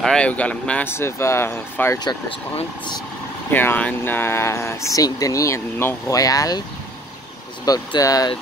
Alright, we got a massive uh, fire truck response here on uh, Saint Denis and Mont Royal. There's about uh,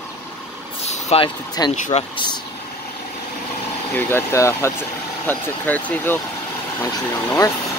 five to ten trucks. Here we got the Ahuntsic, Ahuntsic Cartierville, Montreal North.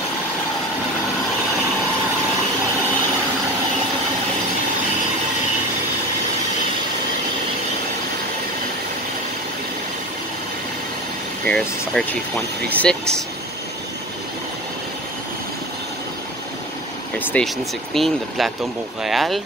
Here's Chief 136. Station 16, the Plateau Montréal.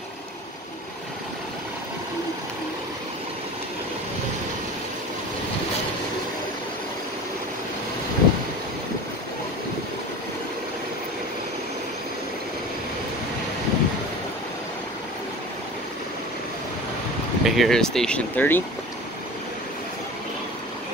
Right here is Station 30.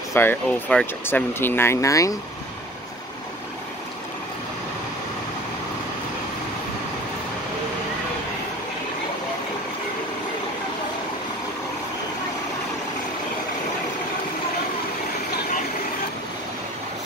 Fire, old fire truck 1799.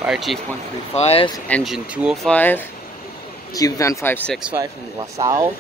Fire Chief 135, Engine 205, Cube Van 565 from LaSalle.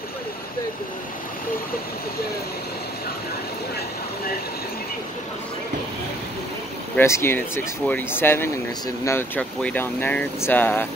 Rescue Unit 647, and there's another truck way down there. It's uh,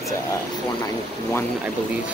it's uh, 491, I believe.